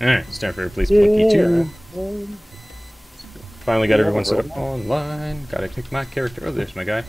Alright, it's time for Spelunky 2. Finally got everyone set up online. Gotta pick my character. Oh, there's my guy.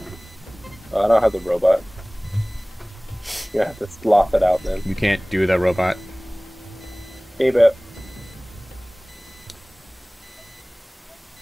Oh, I don't have the robot. You have to slough it out then. You can't do that robot. Hey, bet.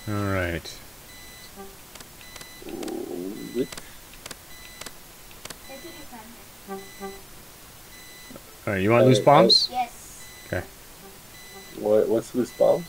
Alright. Alright, you want loose bombs? Yes. What, what's loose bombs?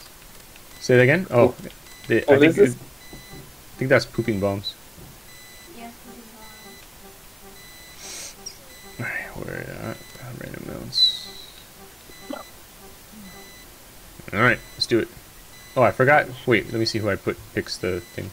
Say that again? Oh, they, Oh, I, oh, think, this is- I think that's pooping bombs. Yes. Alright, where at? Random mounts. Alright, let's do it. Oh, I forgot. Wait, let me see who I put picks the thing.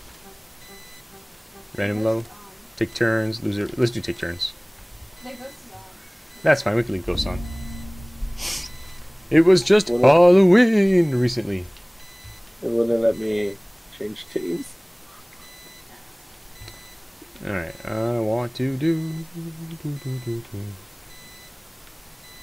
Random low. Take turns. Loser. Let's do take turns. That's fine. We can leave ghosts on. It was just Well, Halloween recently. It wouldn't let me change teams. Alright, I want to do. do, do, do, do.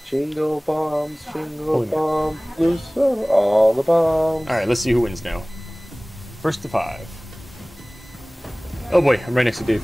Jingle bombs, jingle Oh, no. bombs, loose all the bombs. Alright, let's see who wins now. First to five. Oh boy, I'm right next to Dave.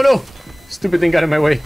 Oh no! Stupid thing got in my way.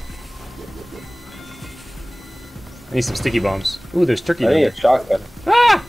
I need some sticky bombs. Ooh, there's turkey I need there. a shotgun. Ah!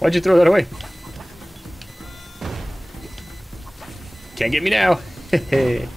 Why'd you throw that away? Can't get me now. Hehe.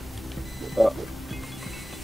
Oh.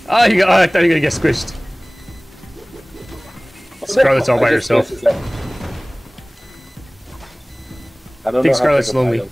oh, you got, oh, I thought you were gonna get squished. Scarlet's all by herself. I don't Think Scarlet's to pick up lonely.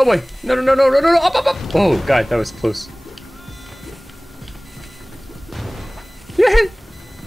Oh boy! No, no, no, no, no, no, no! Up, up, up! Oh god, that was close. Yeah!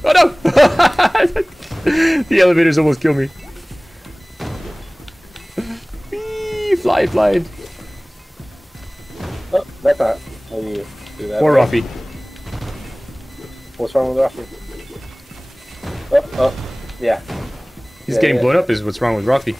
Oh no! the elevators almost killed me. Whee! Fly, fly. Oh, that's not how you do that. Poor Ruffy. What's wrong with Ruffy? Oh, oh, yeah. He's Yeah, getting yeah. blown up. Is what's wrong with Ruffy?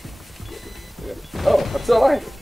Oh, I'm still alive.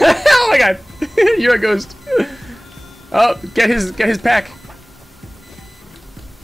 oh my god! You're a ghost. Oh, get his get his pack.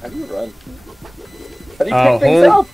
How do you run? How do you Uh, pick things up?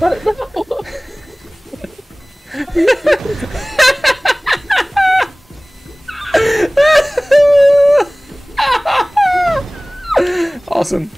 What? awesome.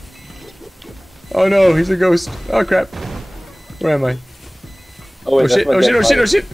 Oh no, he's a ghost. Oh crap. Where am I? Oh, wait, Oh that's shit, my oh shit, oh shit, oh shit.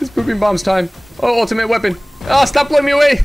It's pooping bombs time. Oh, ultimate weapon. Oh, stop blowing me away.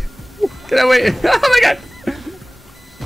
Get away. Oh my god.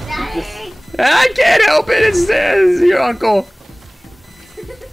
Daddy! I can't help it. It says your uncle.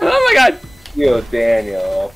Oh my god. Yo, Daniel.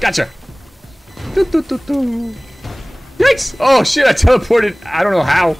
Gotcha. Doo, doo, doo, doo. Yikes. Oh shit, I teleported. I don't know how.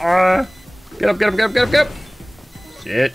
Uh, get up, get up, get up, get up, get up. Shit.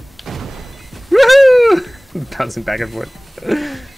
Woohoo! Bouncing back and forth.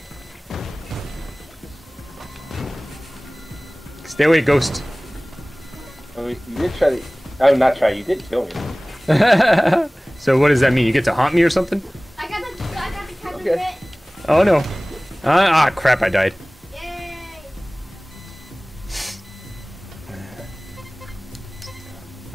Stay away, ghost. I mean, you did try to. I'm not try. You did kill me. so what does that mean? You get to haunt me or something? I got the, I got the kind Okay. bit. Oh no. Ah, ah, crap, I died.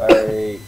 Yay!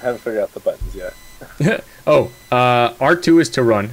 I haven't figured out the buttons yet. oh, uh, R2 is to run.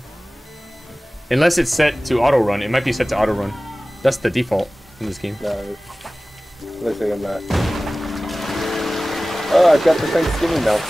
Unless it's set to auto run. It might be set to auto run. That's the default in this game. No, looks like I'm not. Oh, I've got the Thanksgiving melt.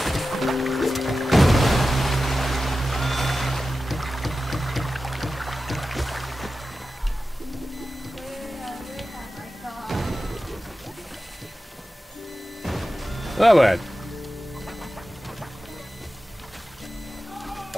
Oh, bad.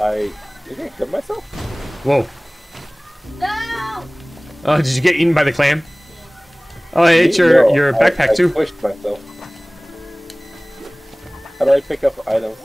I did I kill myself? Whoa. No! Oh, did you get eaten by the clam? Oh, I ate your, No, your backpack I too. pushed myself. How do I pick up items?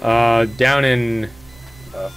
Uh, down in Oh.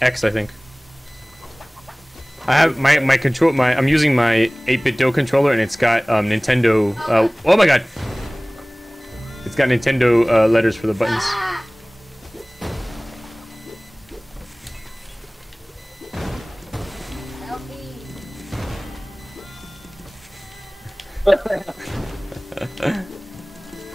X, I think. I have my my control. My I'm using my 8-bit Do controller, and it's got um, Nintendo. Uh, oh my god! It's got Nintendo uh, letters for the buttons.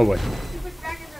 Oh boy. Stupid dragons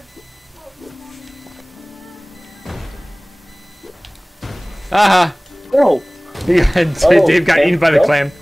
are. Aha! no. He got- Oh, Dave got okay. eaten by the Oh. clam.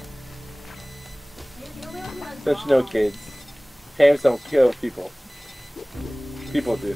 Don't you know, kids? Cams don't kill people. People do.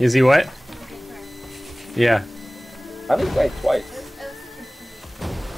Is he what? Yeah. I think died twice.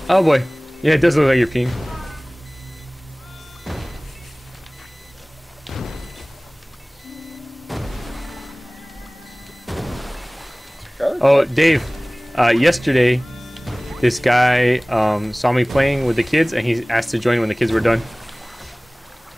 Oh boy. Yeah, it does look like you're peeing. Oh, Dave. Uh, yesterday, this guy um, saw me playing with the kids, and he asked to join when the kids were done.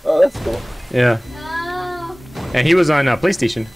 Oh, that's cool. Yeah. No. And he was on uh, PlayStation.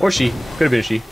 Or she. Could have been a she.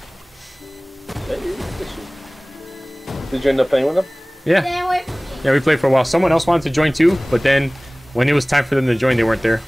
That is fishy. Did you end up playing with them? Yeah. Stay away from me. Yeah, we played for a while. Someone else wanted to join too, but then when it was time for them to join, they weren't there.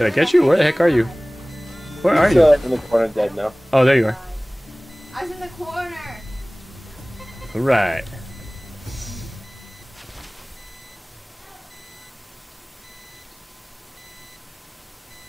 Did I get you? Where the heck are you? Where are you? uh, in the corner dead now. Oh, there you are. I was in the corner. All right.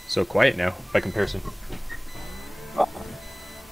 So quiet now, by comparison.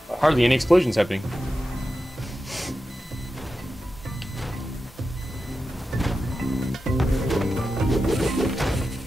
Hardly any explosions happening.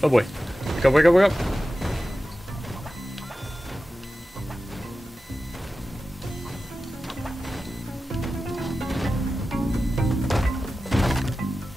Oh boy. Wake up, wake up, wake up.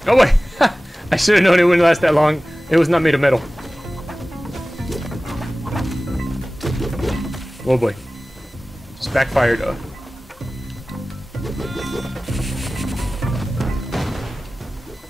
Oh boy! I should have known it wouldn't last that long. It was not made of metal. Oh boy. Just backfired. Uh,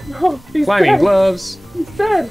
No, he's climbing dead. gloves. He's dead.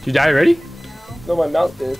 Did you die already? No, my mount did.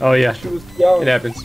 Oh yeah, She was young. it happens.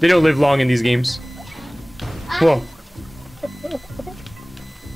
They don't live long in these games. Whoa.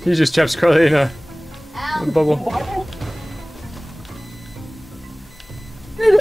He just trapped Scarlet in a, Ow. a bubble. Bobble?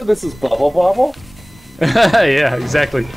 This is Bubble Bobble? yeah, exactly.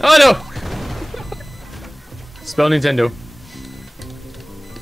Oh no! Spell Nintendo.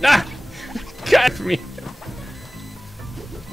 Ah! God for me.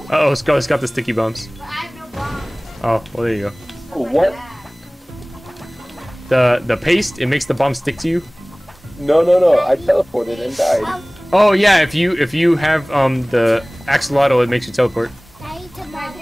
Uh oh, Scarlet's got the sticky bombs. But I no bombs. Oh, well there you go. Oh, what? The the paste, it makes the bomb stick to you. No, no, no. I teleported and died. Oh yeah, if you if you have um the axolotl, it makes you teleport. Daddy, tomorrow.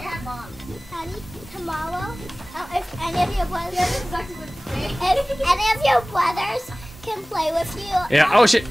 Daddy, tomorrow, uh, if any of your brothers, That's exactly what it's saying. if any of your brothers can play with you, Yeah. Oh shit!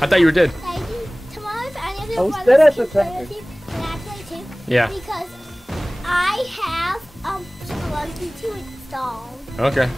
I thought you were dead. Daddy, tomorrow, if any of your brothers can the play with you, can I play too? Yeah. Because I have um Spelunky to install. Okay.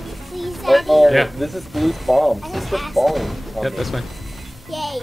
Please, Oh, oh Yeah. this is Blue's bomb. I This just is just asked. falling. on Yep, me. that's fine. Yay.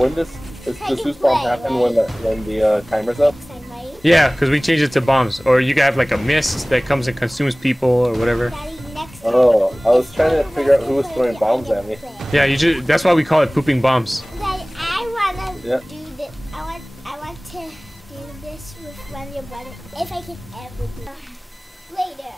When does does Take does Blue's bomb happen when the when the uh, timer's up? Next time, right? Yeah, because we change it to bombs, or you can have like a mist that comes and consumes people or whatever. Daddy, next time. Oh, I was trying to figure out who was throwing bombs at me. Yeah, you just that's why we call it pooping bombs. Daddy, I wanna Yeah. do this. I want. I want to do this with one of your brothers, if I can ever do. it. Later.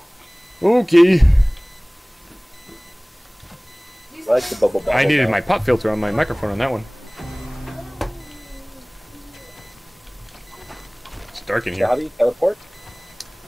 Okay. I like the bubble bubble. I needed bomb. my pop filter on my microphone on that one. It's dark in Yeah, How here. do you teleport?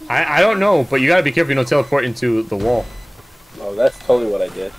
I, I don't know, but you gotta be careful you don't teleport into the wall. Oh, that's totally what I did.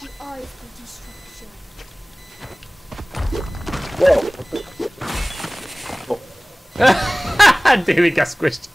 You are the destruction. Whoa, David got squished.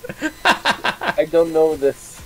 I don't know this.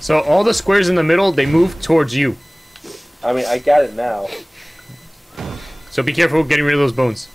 So all the squares in the middle, they move towards you. I mean, I got it now. So be careful getting rid of those bones.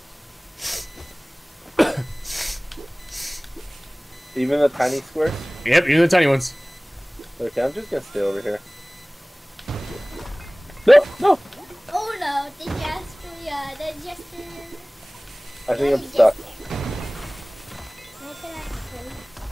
Even the tiny squares. Yep, even the tiny ones. Okay, I'm just gonna stay over here. No, no. Oh no, the just uh, the just. I think I'm stuck.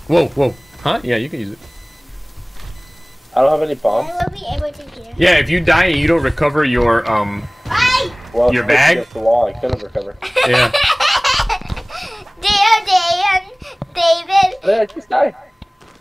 Whoa, whoa. Huh? Yeah, you can use it. I don't have any bombs. I will be able to hear. Yeah, if you die and you don't recover your um Hey! Well, Your bag? against the wall. I couldn't recover. yeah. Dear Dan, David, Hey, I just died.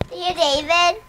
dear David,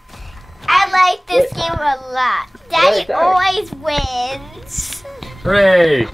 I like this Wait. game a lot. Daddy Daddy. always wins. Hooray! Yay.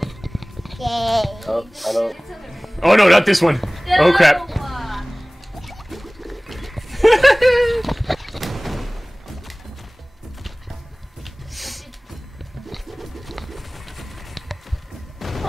Oh, I don't. Oh no, not this one. Oh crap.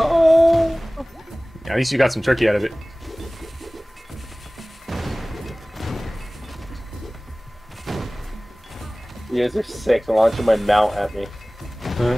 Oh. At least you got some turkey out of it. You guys are sick. Launching my mount at me. Huh?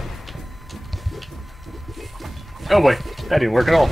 Oh boy, that didn't work at all. I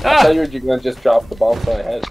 thought Ah! you were gonna just drop the bombs on my head.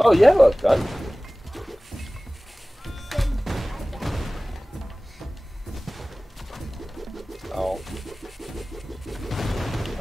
Oh, yeah, have a gun? Ow.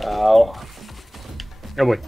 Ow. Oh boy.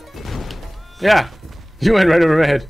Yeah, you went right over my head.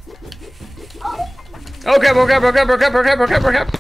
Oh crap! Oh crap! Oh crap! Oh crap! Oh crap! Oh crap! Oh crap!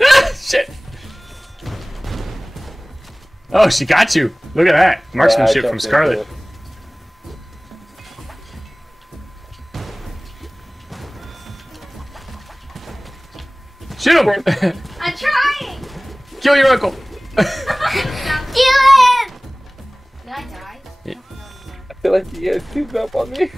ah, shit! Oh, she got you. Look at that marksmanship Yeah, from Scarlet. Shoot him! I'm trying! Kill your uncle. Dylan! Did I die? I feel like you guys teamed up on me.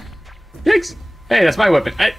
Yikes! Hey, that's my weapon. I...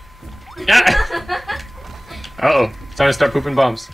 Ah. Uh oh, time to start pooping bombs.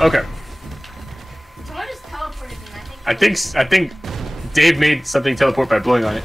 Okay, Someone just teleported me. I think. I think s- I think Dave made something teleport by blowing on it.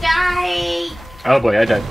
Die! Oh boy, I died.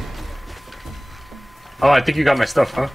Oh, I think you got my stuff, huh?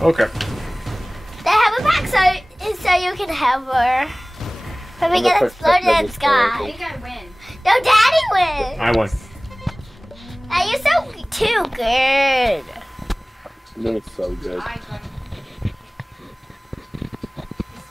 Okay. They have a pack so, so you can have her. But we I'm the get first exploded person in to the I sky. think I win. No, Daddy wins. I won. Are you so too good? It was so good. I won. This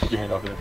one. Your hand off there.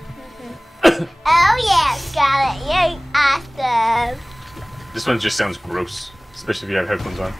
Oh yeah, Scarlett, you're awesome. This one just sounds gross, especially if you have headphones on.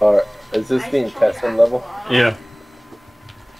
Alright, is this I the control intestine level? Yeah.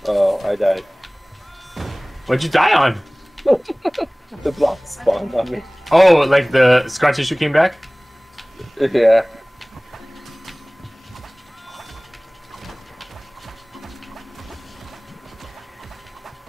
Oh, I died. What'd you die on? The block spawned on me. Oh, like the scar tissue came back? Yeah.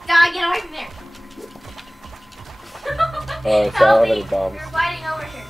Die, get away from there! Uh, so I don't have any bombs. You're fighting over here.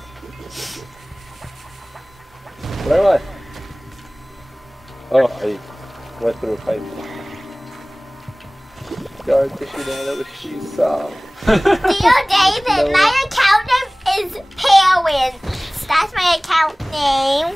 Where am I? Oh, I went through a pipe. Guard tissue down over she saw. Dear David, my account name is Parents. That's my account name.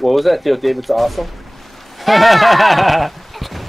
What was that, Theo David's awesome?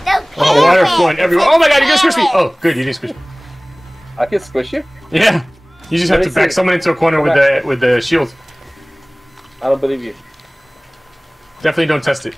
No, Oh, water flowing everywhere. Oh my god, you gonna squish me! Oh, good, you didn't squish me. I can squish you? Yeah. You just Let have to back see. someone into a corner with the with the shield. I don't believe you. Definitely don't test it.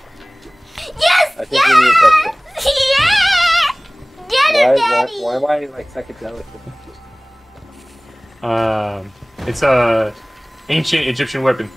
Yes, I think we need to yes, yeah. Get Why, it, why, Daddy. why am I like psychedelic? Um, it's a ancient Egyptian weapon.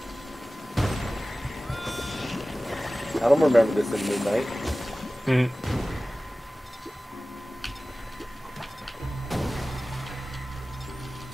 I don't remember this in Midnight. Mhm.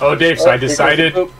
Oh, Dave. So Oh, I here goes the decided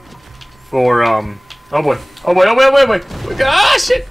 for um. Oh boy. Oh boy. Oh wait. Wait. Wait. wait. Ah shit.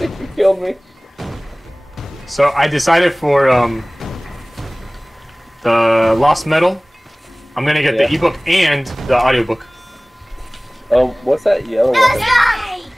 you killed me. So I decided for um the Lost Metal. I'm gonna get Yeah. the ebook and the audiobook. Um, what's that yellow one?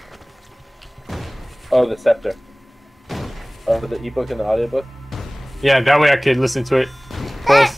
Oh, the scepter. Oh, the ebook and the audiobook? Yeah, that way I could listen to it. Both.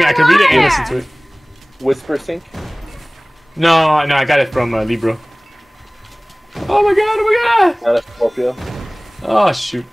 Scully, go into I mean, I could read it and listen to it. Whispersync? No, no, I got it from uh, Libro. Oh my god! Oh my god! Not a Scorpio? Oh shoot.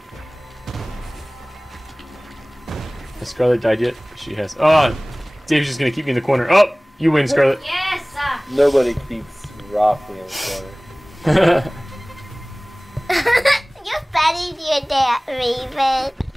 Has Scarlet died yet? She has. Oh, Dave's just gonna keep me in the corner. Oh, you win, Scarlet. Yes! Nobody keeps Rafi in the corner. You're Daddy, your dad, Raven.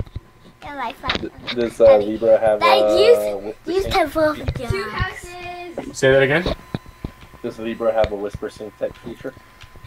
You're my father. Does uh, Libro have a... uh, use, whisper use sync? the. Two houses. Say that again. Does Libro have a Whispersync type feature?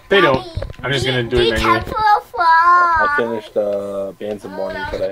They don't. I'm just gonna do it manually. Temple I finished uh, Bands of Mourning Oh, today.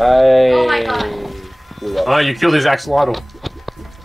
I Oh my God. Blew up. Oh, you killed his axolotl.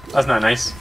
That's not nice.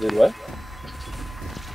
Did what?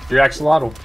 Your axolotl.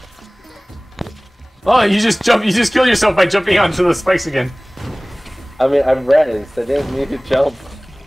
Oh, you just jump. You just killed yourself by jumping onto the spikes again. I mean, I'm raised. I didn't need to jump.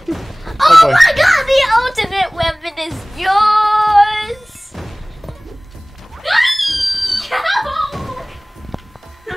Oh boy. my god, the ultimate weapon is yours!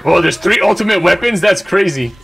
Oh, there's three ultimate weapons. That's crazy.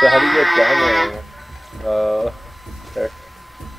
So how do you get down there? Uh, there.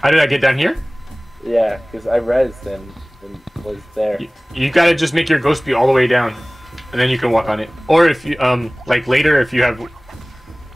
How did I get down here? Yeah, because I rezzed and, and was there. You, you gotta just make your ghost be all the way down, and then you can walk on it. Or if you um like later if you have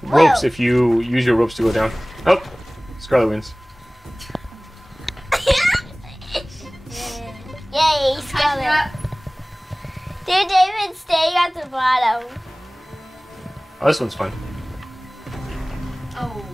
ropes, Whoa. if you use your ropes to go down. Oh, Scarlet wins. Yay, Catch me Scarlet. up. Dear David, stay at the bottom. Oh, this one's fun. Oh.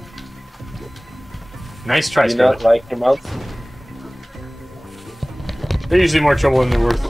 Nice try, Do you not like your mouth? They're usually more trouble than they're worth.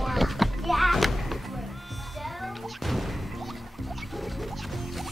Yeah.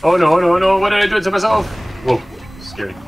Oh no, no, no! What did I do to myself? Whoa, scary.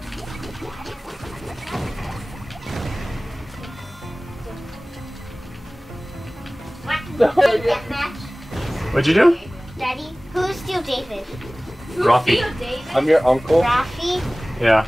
No. What'd you do? Daddy, who's still David? Who's Rafi. David? I'm your uncle. Rafi? Yeah.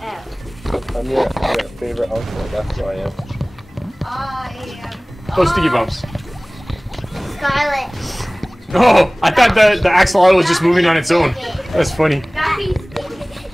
Oh. I'm your, your favorite uncle. That's who I am. I am. Oh, sticky bumps. Scarlet. Oh, I thought the the axolotl was just moving on its own. That's funny. Daddy's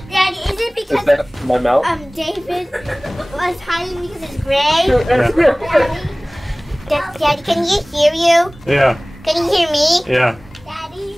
Daddy, is it Is because that my mount? um David was hiding because it's gray? Yeah. Daddy, Daddy, can you hear you? Yeah, Can you hear me? yeah,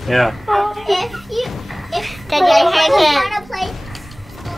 Daddy, yeah. if you if Daddy, I I heard heard want to play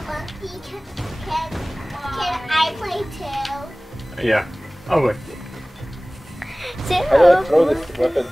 Monkey, can, can, can I play too? Yeah. Oh wait. So, How do I throw this weapon?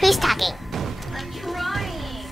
Who's talking? I'm trying.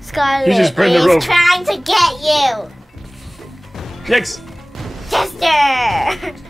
Scarlet You just burned the rope. trying to get you. Yikes! Chester!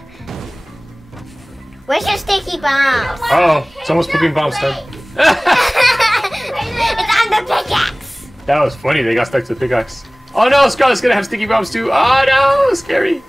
Where's your sticky bomb? Oh, it's almost pooping bombs time. it's on the pickaxe. That was funny. They got stuck to the pickaxe. Oh no, Scarlet's gonna have sticky bombs too. Oh no, scary.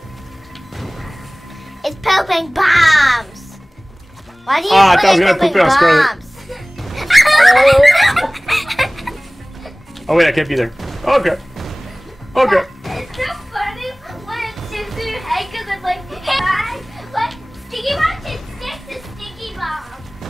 It's pooping bombs. Why do you Ah, I thought I was gonna poop it on Scarlet. bombs? Oh wait, I can't be there. Okay. Okay. It's so funny when it shoots through your head because it's like? Sticky bomb can stick to sticky bomb.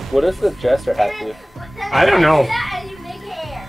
What does the jester have to? do? I don't know. And you make hair.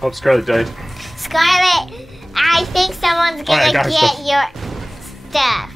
Hope Scarlet died. Scarlet, I think someone's gonna got her get stuff. your stuff.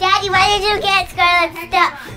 Daddy, why did you get Scarlet's stuff?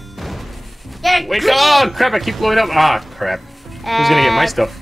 You're Wait, green. oh crap! I keep blowing up. Ah, crap. Who's gonna get my Uh, stuff?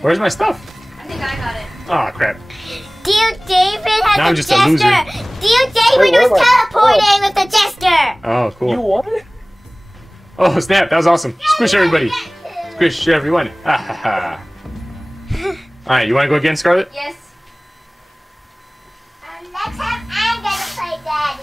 Where's my stuff? I think I got it. Ah, crap. Dear David has Now a I'm just a jester. loser. Dear David Wait, was am I? teleporting with the jester. Oh, You cool. won? Oh, snap! That was awesome. Squish everybody. Squish everyone. Ah ha ha. All right, you want to go again, Scarlet? Yes. Um, next time I'm gonna play Daddy.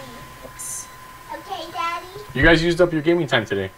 Okay, Daddy? You guys used up your gaming time today.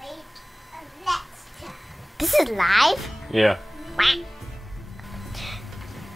Wait, um, next time. This is live? Yeah.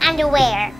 Underwear.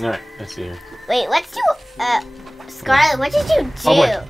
All right. Let's see here. Wait, what's you, uh, Scarlet, what did you do? Oh, boy.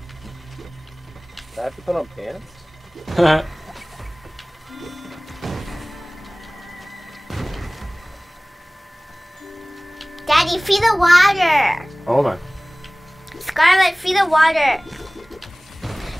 Do I have to put on pants? Daddy, feed the water. Hold on. Scarlet, feed the water.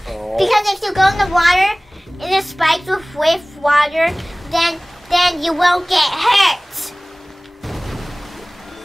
Oh. Because if you go in the water and it spikes with, with water, then then you won't get hurt.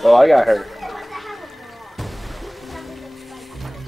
Oh, I got hurt.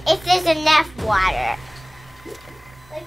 If there's enough water. Like,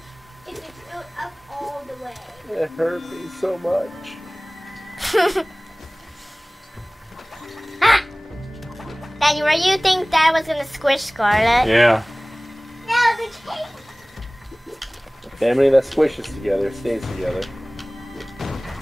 if it filled up all the way. It hurt me so much. Ah! Daddy, where you think Dad was gonna squish Scarlet? Yeah. No, the cake. A family that squishes together stays together.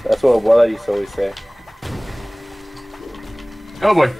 That's what Willa used to always say. Oh boy.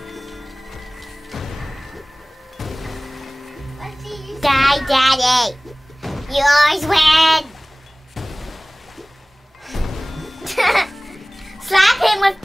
Let's see you. Die, Daddy. You always win. Slap him with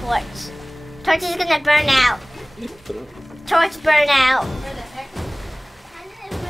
torch. Torch is gonna burn out. Torch burn out. Where the heck?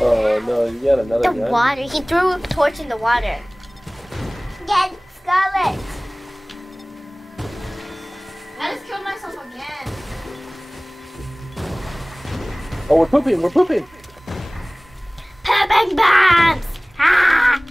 Oh no, you got another The gun? water. He threw a torch in the water. Get Scarlet. I just killed myself again. Oh, we're pooping, we're pooping! Pooping bombs! Ah!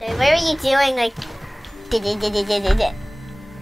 Hey, What are you doing? Like, did did did did did did.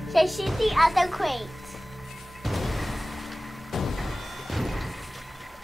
So shoot the other crate.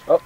Oh.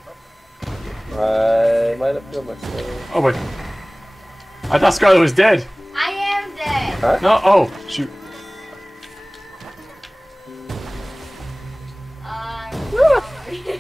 I might have killed myself. Oh boy. I thought Scarlet was dead. I am dead. No. Oh shoot.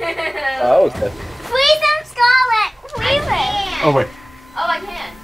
I was dead. Freeze them, Scarlet. Freeze it. Oh wait. Oh, I can.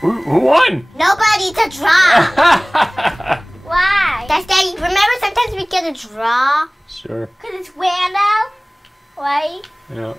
Who, who won? Nobody to draw. Why? That's Daddy. Remember, sometimes we get a draw. sure. Cause it's random. Right? Yeah.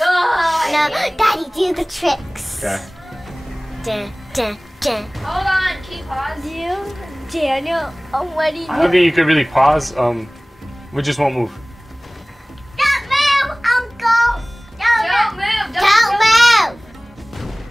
Oh, No, Daddy, do the tricks. Okay. Dun, dun, dun. Hold on. Can you pause? You, Daniel. I'm ready. I don't think you could really pause. Um, we just won't move. Don't move, Uncle. Don't, don't move.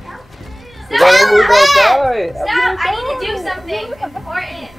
Don't move. If I don't move, I'll die! I'm Stop! gonna I need to die. do something important.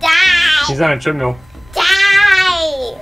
Die. He's on a treadmill. Die.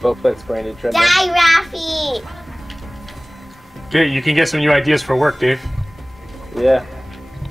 Both legs branded treadmill. Die, Rafi. Okay, you can get some new ideas for work, Dave. Yeah.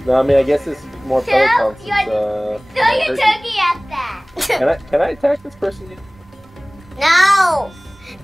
No, I mean, I guess it's more Two, Peloton since, you're- uh... Throw I your heard you- turkey at that. Can I, can I attack this person yet? No.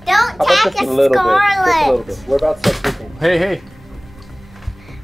Don't How attack just a a little bit? Just a little Scarlet. bit. We're about to start sleeping. Hey, hey.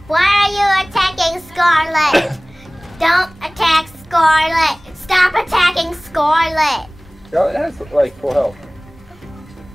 Why are you attacking Scarlet? Don't attack Scarlet. Stop attacking Scarlet. Yeah, it has, like, full health.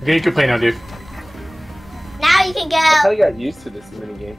Okay, you can play now, dude. Now you can I go. kinda got used to this minigame.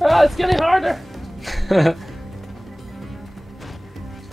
Ah, it's getting harder! Kill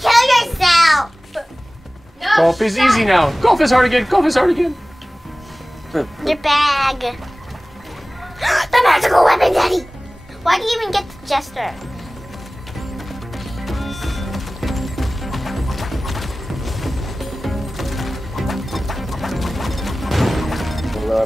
yourself. No, Golf is stop. easy now. Golf is hard again. Golf is hard again. Your bag. the magical weapon, Daddy. Why do you even get the jester?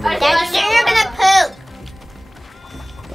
Daddy, you're gonna poop.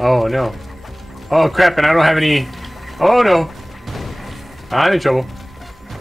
Oh no. Oh crap! And I don't have any. Oh no. I'm in trouble.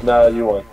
No, you won.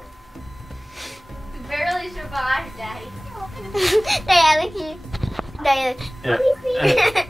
Daddy, look here. Daddy, look. Yeah.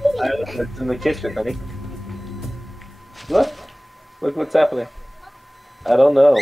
It's in the kitchen, honey. Look. Look what's happening. I don't know.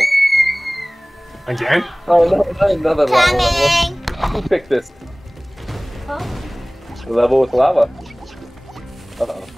Again? Oh, no, not another lava level. Coming. Who picked this? Level with lava. Uh-oh.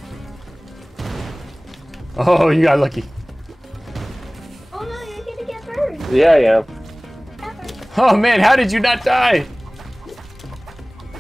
Oh, you got lucky. Oh no, you're gonna get burned. Yeah, I am. Oh man, how did you not die?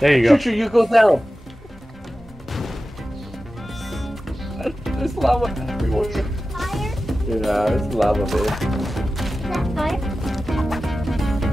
There you go. Choo-choo, you go down. There's lava everywhere. Fire? Yeah, there's lava, babe. That fire?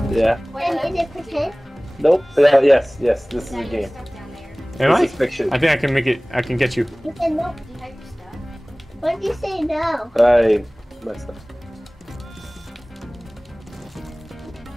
Yeah. And is it pretend? Nope. Yeah, yes, yes, this is a game. Am this I? is fiction. I think I can make it. I can get you. You said no. You have your stuff. What did you say no? I messed up.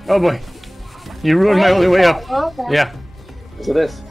Oh boy. You ruined my only way up. Lava. Yeah. So this.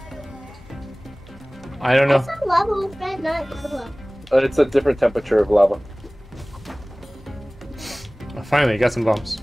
I don't know. Some lava was red, not yellow. Uh, it's a different temperature of lava. Oh, finally, got some bombs.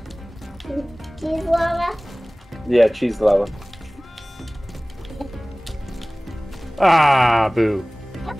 Cheese lava? Yeah, cheese lava. Ah, boo. What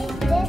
is this?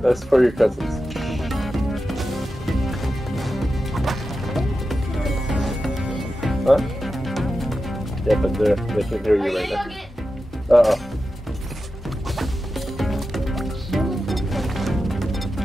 That's for your cousins. Huh? Yeah, but they're, they can hear you you right now. Uh oh.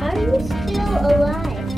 Are you still alive?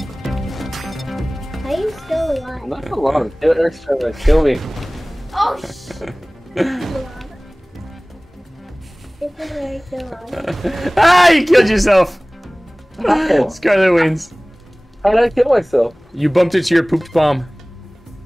Are you still alive? Not for long. Eric's trying to kill me. Oh sh! This is very still alive. ah, you killed yourself. How? Scarlet wins. How did I kill myself? You bumped into your pooped bomb.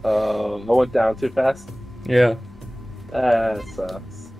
Um, I went down too fast. Yeah. That sucks.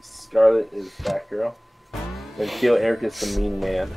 Scarlet is that girl. And Kill Eric is the mean man.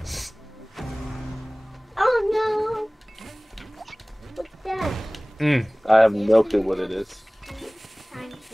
Oh no! What's that? Mm. I have no clue what it is.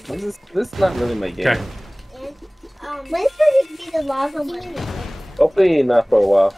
This is this is not really my game. Okay. Um, when's going to be the lava one? Hopefully not for a while.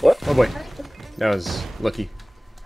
What? Oh boy. That was lucky.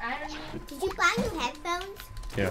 I don't know. Did you buy new headphones? Yeah.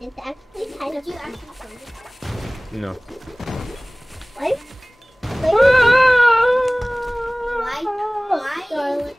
It's actually kind of. Did you actually No. What? Why? Why?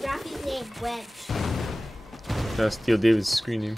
Rafi's name Wedge. That's Steal David's screen name.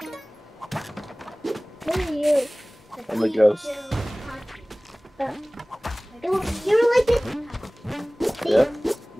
Who are you? I'm the ghost.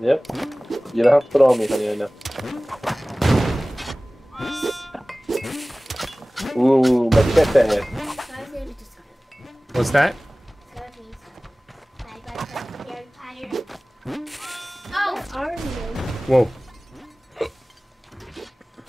Yep. Yep. You don't have to put on me, honey, I know. Ooh, machete. What's that? Oh, are you? Whoa.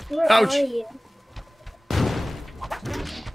Where Ouch. are you?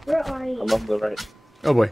Where are you? I'm on the right. Oh boy.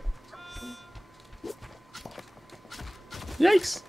Yikes.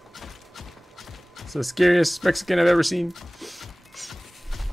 The scariest Mexican I've ever seen.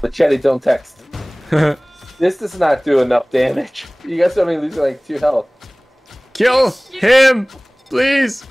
Machete, don't text. This does not do enough damage. You guys are only losing like two health. Kill him, please.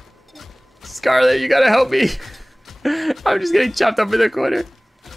Scarlet, you gotta help me. I'm just getting chopped up in the corner.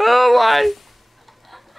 oh, why?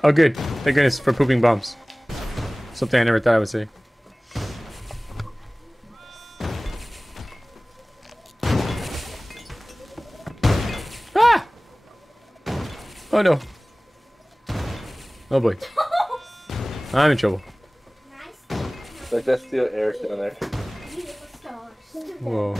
Oh, good. Thank goodness for pooping bombs. Something I never thought I would say. Oh no. Oh boy. I'm in trouble. Like that's still Eric in there. Whoa.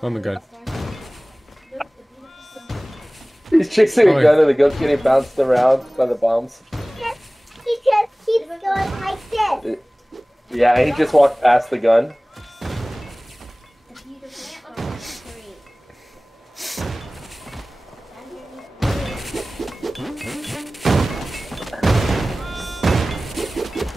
Oh my god. He's chasing Oh, a gun and the gun's getting bounced around by the bombs. Just, he just keeps going like this. Yeah, he just walked past the gun.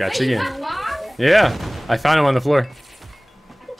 Gotcha again. Yeah, I found him on the floor.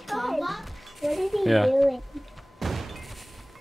What is he Yeah. doing?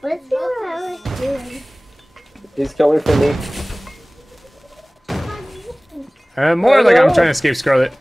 What's he always doing? He's coming for me. Uh, more like I'm trying to escape Scarlet.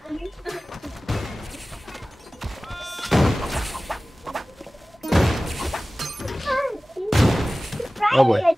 Oh, boy.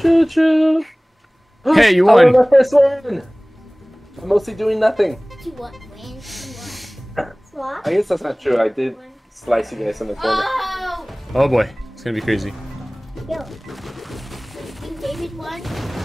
Choo choo. Hey, you I won. won my first one. I'm mostly doing nothing. You want win? Swap? I guess that's not true. I did slice you guys in the corner. Oh! Oh boy, it's gonna be crazy. Yo. King David won?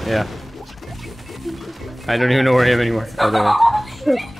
Yeah. I don't even know where I am anymore. Oh, there.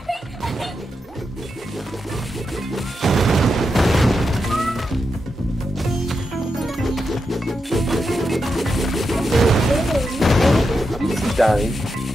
He's dying.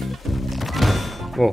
Whoa.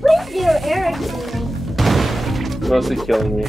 What is your Eric doing? Mostly killing me.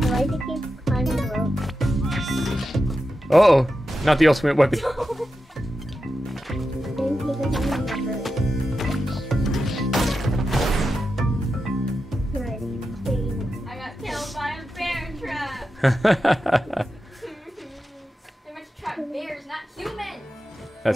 Why does he keep climbing the rope? Uh oh, not the ultimate weapon. Then he doesn't remember.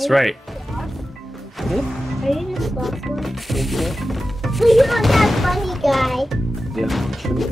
Right. humans. That's right. Are you just lost one? Please not that funny guy. Yeah, should be.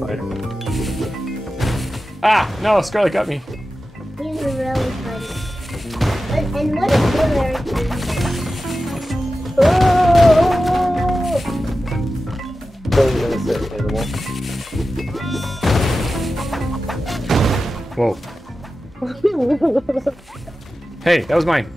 Ah, no, Scarlet got me. He's really funny. And, and what is your Eric doing? Oh! Totally innocent animal. Whoa. Hey, that was mine.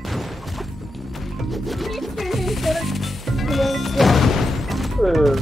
Uh,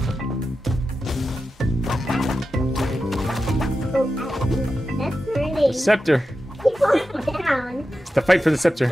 That's pretty. Scepter. down. It's the fight for the scepter.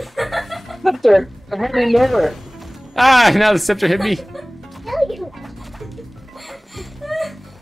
Scepter! I'm having never. Ah, now the scepter hit me.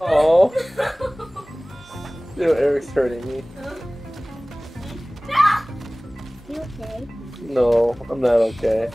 Oh. Yo, Eric's hurting me. You okay? No, I'm not okay.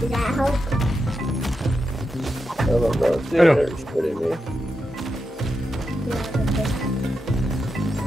Did that help? I don't know. Dude, I know. Eric's hurting me. Yeah, okay.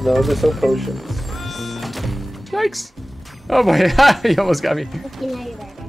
No, there's no potions. Yikes. Oh boy, he almost got me. Okay, now you're better.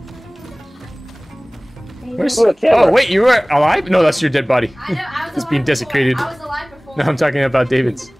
Where's... Oh, camera. Oh, wait, you were alive? No, that's your dead body. I know, I was Just alive being before. desecrated. I was alive before. No, I'm talking about David's.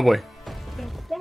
Oh boy. I'm I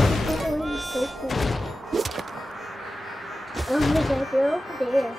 think that one is so cool. Oh my god, you're over there.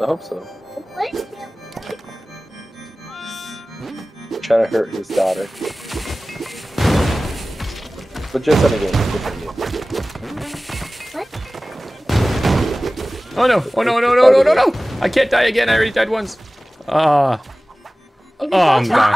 I hope so. Trying to hurt his daughter. But just in a game. Just in game. Oh no, oh no, no, no, no, no, no! I can't die again, I already died once. Ah. You oh, I'm gone.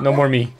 No more me.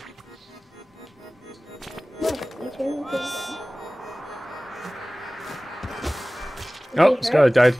What? You're doing good. Oh, Scarlet died.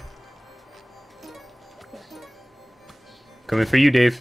Coming for you, Dave.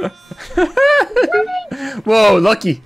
Whoa, lucky.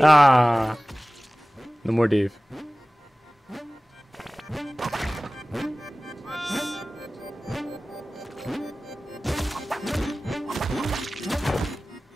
Ah. No more Dave.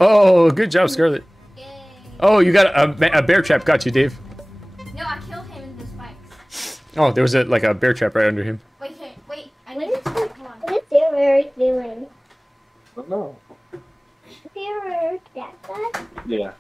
Oh, good job, Scarlet. Yay. Oh, you got a, a bear trap. Got you, Dave. No, I killed him in the spikes. Oh, there was a like a bear trap right under him. Wait, wait, wait. I What need is to the, hold on. what is the Eric doing? I don't know. Is the Eric that guy? Yeah.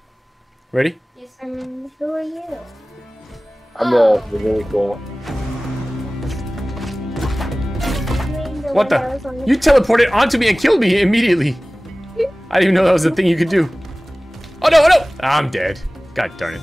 Ready? Yes. Um, who are you? I'm the, the really cool. Doing the What one that was the? the You teleported onto me and killed me immediately. I didn't even know that was a thing you could do. Oh no, oh no! I'm dead. God darn it.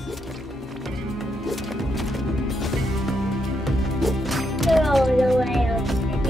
all the way over there.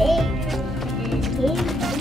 And he's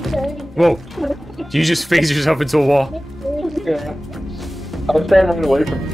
starting Whoa. Did you just phase yourself into a wall? Yeah. I was trying to away from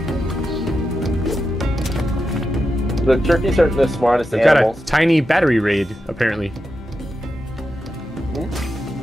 The turkeys aren't the smartest They've got a tiny battery raid, apparently.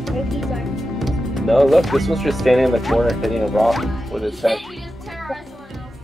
Turkeys No, look, this one's just standing in the corner hitting a rock with its head. Hey, we just terrorized someone else.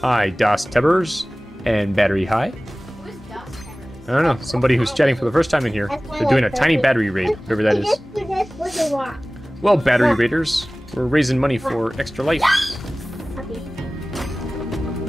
Hi, Das Tebbers and Battery High. Who is Dust Terrorist? I don't know, somebody who's chatting for the first time in here. They're doing a tiny battery raid, whoever that is. This, this was a rock. Well, battery raiders, we're raising money for extra life.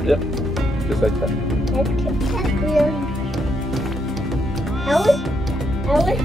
Yep. Just like that. That's, that's really. I would, I would,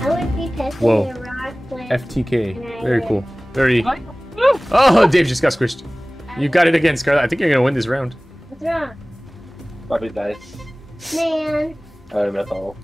I would be testing Whoa. a rock when. FTK, very cool. Very. Oh, Dave just got squished. You got it again, Scarlet. I think you're gonna win this round. What's wrong? Puppy dies. Man, I don't know. All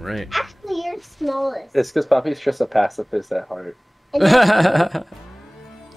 right. actually, you're the smallest. It's because Puppy's just a pacifist at heart.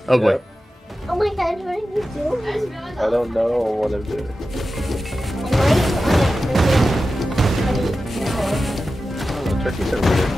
Oh boy. Yep. Oh my god, what are you doing? realized I don't know what I'm doing. Why are you on that Oh, the turkeys are weird.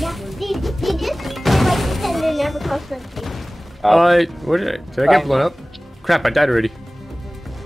Yeah, they, they just like pretend they never cross country. Oh, Uh, what did I? Did I get blown up? Crap! I died already.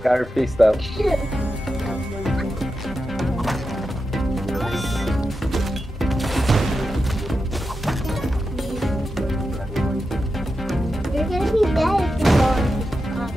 got her pieced up.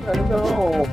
I know.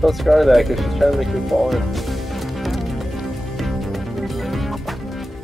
Don't scar that because she's trying to make you fall in.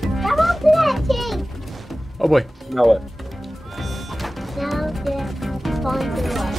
Come on to that thing! Oh boy. Now what? Now just fall into the water.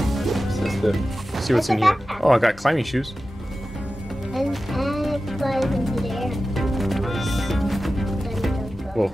System. Let's see what's in here. Oh, I got climbing shoes. And, and it flies into the air. Whoa.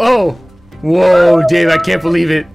Oh! Whoa, Dave, I can't believe it.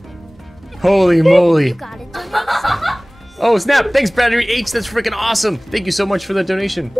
Holy moly. You got it. Oh, snap. Thanks, Battery H. That's freaking awesome. Thank you so much for the donation.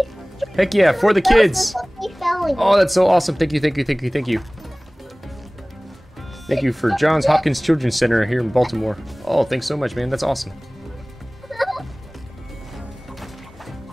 Heck yeah, for the kids. Oh, that's so awesome. Thank you, thank you, thank you, thank you. Thank you for Johns Hopkins Children's Center here in Baltimore. Oh, thanks so much, man. That's awesome.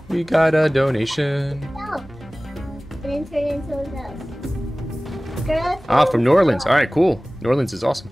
We got a donation. No. It didn't turn into a mouse. Ah, from New Orleans. All right, cool. New Orleans is awesome.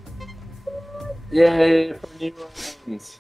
Yay from New Orleans.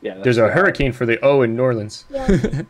Yeah. There's a right. hurricane for the O in New Orleans. Yeah.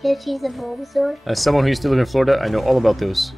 Here she's a Bulbasaur. As someone who used to live in Florida, I know all about those.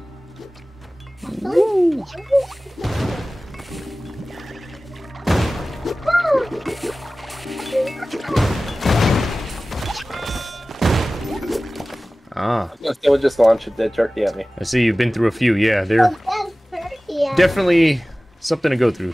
Ah, Someone just launched a dead turkey at me. I see you've been through a few. Yeah, they're Oh, that's Perky. Definitely something to go through.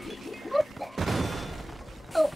Oh,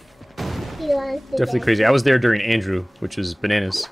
he wants to Definitely crazy. I was there during Andrew, which was bananas.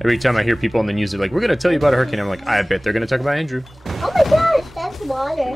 Every time I hear people on the news, they're like, "We're gonna tell you about a hurricane." I'm like, "I bet they're gonna talk about Andrew." Oh my gosh, that's water.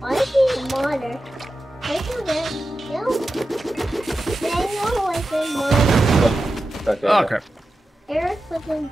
Why is it water? I feel that. No. I know it's in water. Okay. Oh crap! Eric was in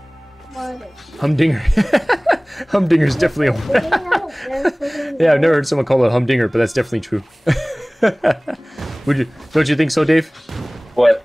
water. Humdinger. Humdinger's definitely Did you a. know Eric was in yeah, I've never heard someone call it a humdinger, but that's definitely true. Would you? Don't you think so, Dave? What?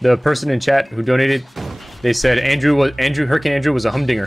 The person in chat who donated, they said Andrew was Andrew Hurricane Andrew was a humdinger.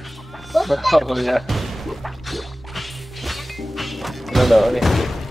What's? Oh yeah. I don't know. any-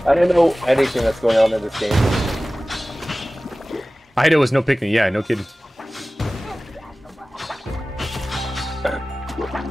I don't know anything that's going on in this game. Ida was no picnic. Yeah, no kidding.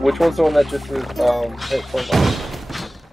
Which one's the one that just um hit Fort Myers?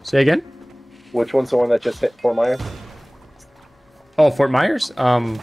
Say again. Which one's the one that just hit Fort Myers? Oh, Fort Myers. Um,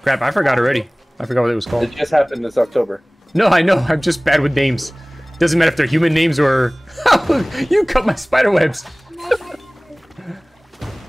crap, I forgot already. I forgot what it was called. It just happened this October. No, I know. I'm just bad with names. Doesn't matter if they're human names or. you cut my spider webs.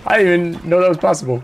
I didn't even know that was possible.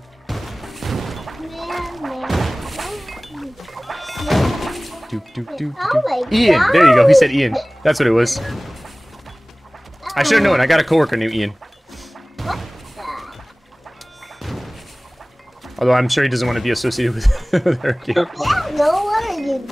Do, do, do, do. Oh Ian. God. There you go. He said Ian. That's what it was. I should have known. I got a coworker named Ian. Although I'm sure he doesn't want to be associated with, with Hurricane. No, what are you doing?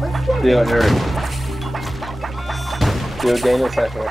What's your Theo Eric. Theo Daniel's not here.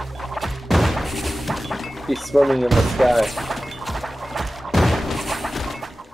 He's swimming in the sky.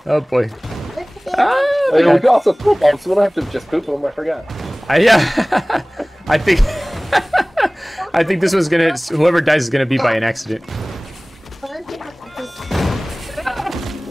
Oh boy. what's the Ah, Yeah, yeah. we can also poop them, so we don't have to just poop them. I forgot. I, yeah. I think. I think this was gonna. Whoever dies is gonna be by an accident.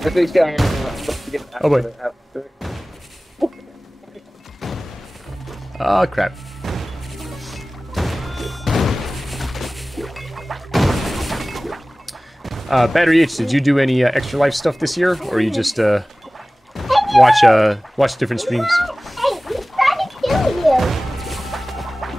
I think. Uh, Oh, boy. Oh crap. Uh, Battery H, did you do any uh, extra life stuff this year, or you just uh, watch uh, watch different streams? Hey, he's trying to kill you.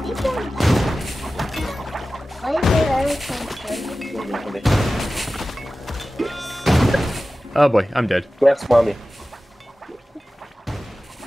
He's trying to... Why is there everything Oh boy, I'm dead. Bless mommy.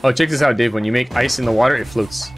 Oh, check this out, Dave. When you make ice in the water, it floats.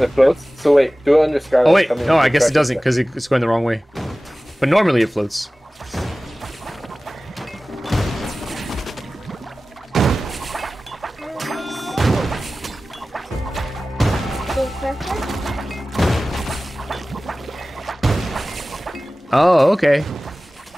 It floats. So wait, do it under Scarlet. Oh wait, no, I guess it doesn't because it's going the wrong way. But normally it floats. Oh, okay.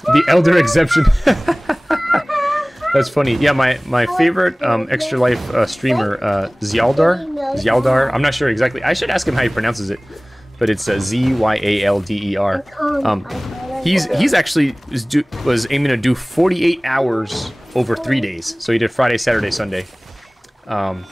The Elder exemption. That's funny. Yeah, my my favorite um, extra life uh, streamer, uh, Zyalder. Zyalder. I'm not sure exactly. I should ask him how he pronounces it, but it's uh, Z Y A L D E R. Um, he's he's actually was, do, was aiming to do 48 hours over three days. So he did Friday, Saturday, Sunday. Um,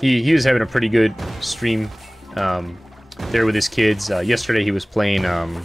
he he was having a pretty good stream um, there with his kids. Uh, yesterday he was playing. Um,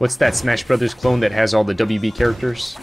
what's that Smash Brothers clone that has all the WB characters?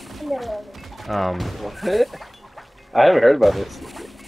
Um, What? I haven't heard about this.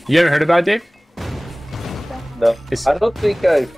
you ever heard about it, Dave? No, It's- I don't think I've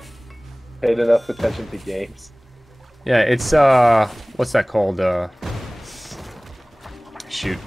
paid enough attention to games. Yeah, it's uh, what's that called? Uh, shoot.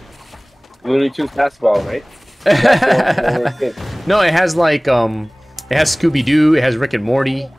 Looney Tunes basketball, right? That's the one when we were kids. No, it has like um, it has Scooby Doo, it has Rick and Morty,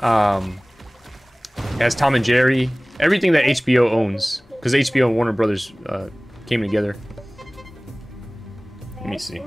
um, it has Tom and Jerry, everything that HBO owns, because HBO and Warner Brothers uh, came together. Let me see.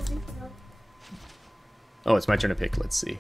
Oh, it's my turn to pick. Let's see.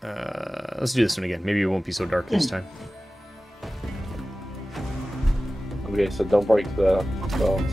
Uh, let's do this one again. Maybe it won't be so dark this time. Okay, so don't break the bones.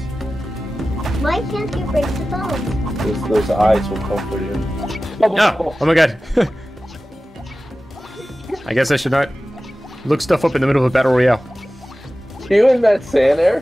Why can't you break the bones? Those, those eyes will comfort you. No! Oh my god. I guess I should not look stuff up in the middle of a battle royale. You in that sand air?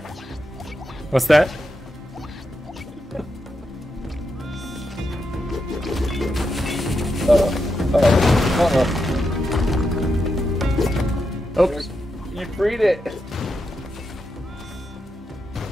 What's that? Uh, uh, uh, Oops. you freed it.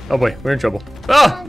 Oh boy, we're in trouble. Ah!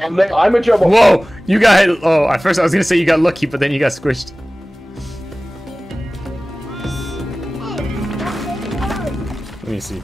I'm, I'm in trouble. Whoa! You got Oh, at first I was gonna say you got lucky, but then you got squished. Me see.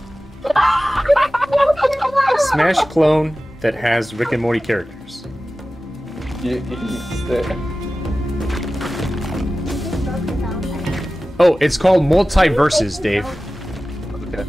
Smash clone that has Rick and Morty characters. You, you missed it. Oh, it's called MultiVersus, Dave. Okay.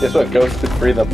Guess what? Ghost could free them.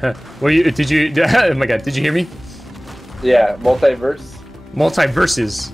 Huh. Were you? Did you? Oh my god! Did you hear me? Yeah, multiverse. MultiVersus.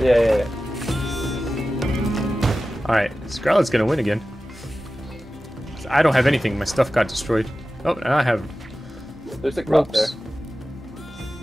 Yeah, yeah, yeah. All right, Scarlet's gonna win again. I don't have anything. My stuff got destroyed. Oh, now I have There's a crop there. ropes.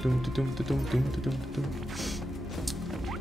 Dum, da, dum, da, dum, dum, da, dum, da, dum.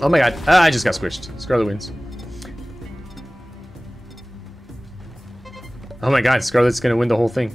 Oh my god! Ah, I just got squished. Scarlet wins. Oh my god! Scarlet's gonna win the whole thing.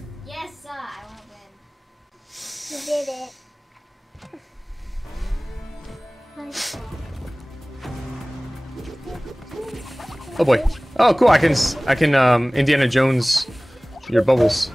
Boy. Oh, cool. I can I can um Indiana Jones your bubbles.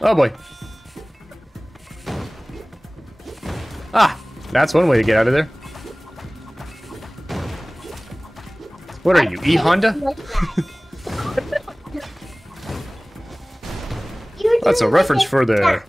Oh boy. Ah, that's one way to get out of there. What are you, E Honda? That's a reference for the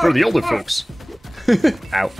for the older folks. Ow.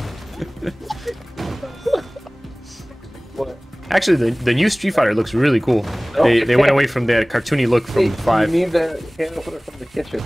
Actually, the, the new Street Fighter looks really cool. They, they went away from that cartoony look Hey, from 5. You need the can opener from the kitchen.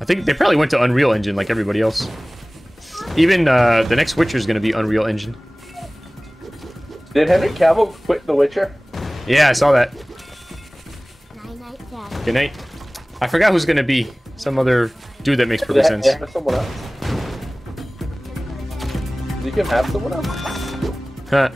I think they probably went to Unreal Engine like everybody else. Even uh, the next Witcher is going to be Unreal Engine. Did Henry Cavill quit The Witcher? Yeah, I saw that. Night, night, dad. Good night. I forgot who's going to be. Some other dude that makes perfect sense. have someone else? You can have someone else. Huh.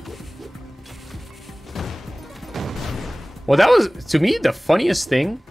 Well, that was to me the funniest thing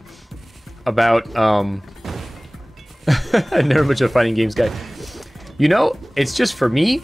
about um. Never much of a fighting games guy. You know, it's just for me.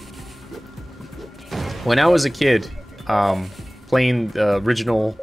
When I was a kid, um, playing the original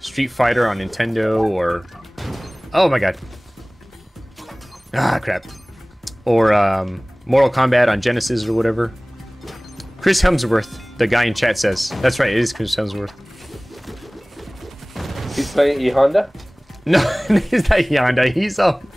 Street Fighter on Nintendo, or oh my god, ah crap, or um, Mortal Kombat on Genesis or whatever. Chris Hemsworth, the guy in chat says. That's right, it is Chris Hemsworth. Playing E Honda. No, he's not Yonda. He's um,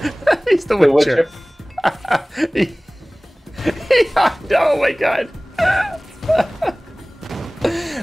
he's the The Witcher. Witcher. he, Yonda, oh my god.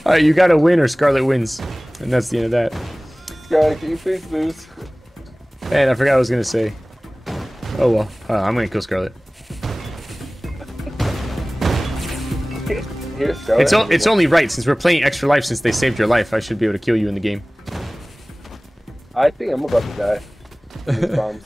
All right, you got to win or Scarlet wins, and that's the end of that. Sky, can you please lose? Man, I forgot what I was gonna say. Oh well, uh, I'm gonna kill Scarlet. It's o- it's only right since we're playing extra life. Since they saved your life, I should be able to kill you in the game. I think I'm about to die. from these bombs.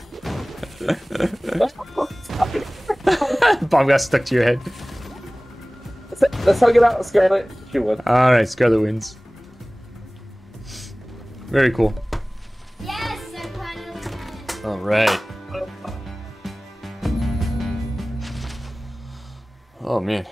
Bomb got stuck to your head. let's, let's hug it out, Scarlet. She won. All right, Scarlet wins. Very cool. Yes, I finally win. All right. Oh man,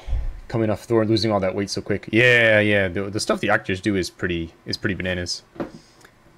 coming off Thor and losing all that weight so quick. Yeah, yeah. The, the stuff the actors do is pretty is pretty bananas.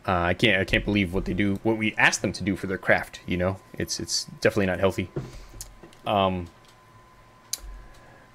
Uh, I can't I can't believe what they do, what we ask them to do for their craft. You know, it's it's definitely not healthy. Um,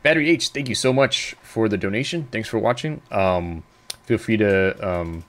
Battery H, thank you so much for the donation. Thanks for watching. Um, feel free to um,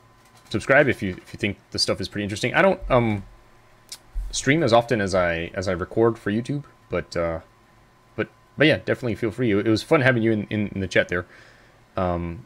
subscribe if you if you think the stuff is pretty interesting. I don't um stream as often as I as I record for YouTube, but uh, but but yeah, definitely feel free. It was fun having you in, in, in the chat there. Um,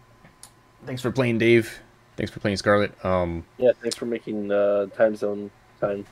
thanks for playing, Dave. Thanks for playing, Scarlet. Um, Yeah, thanks for making uh, time zone time.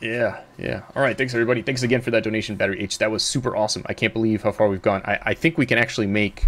yeah, yeah. All right, thanks everybody. Thanks again for that donation, Battery H. That was super awesome. I can't believe how far we've gone. I, I think we can actually make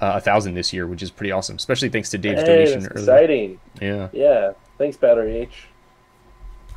uh, a thousand this year, which is pretty awesome. Especially thanks to Dave's Hey, donation that's earlier. exciting. Yeah. Yeah, thanks, Battery H.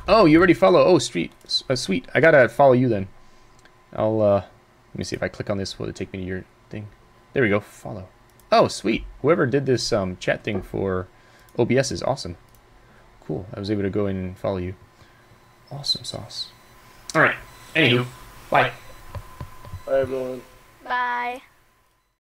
Oh, you already follow. Oh, street, uh, sweet. I gotta follow you then. I'll uh, let me see if I click on this. Will it take me to your thing? There we go. Follow. Oh, sweet. Whoever did this um, chat thing for OBS is awesome. Cool. I was able to go in and follow you. Awesome sauce. All right. Anywho, bye. Bye, everyone. Bye.